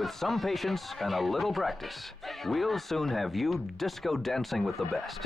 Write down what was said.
With some patience and a little practice, we'll soon have you disco dancing with the best.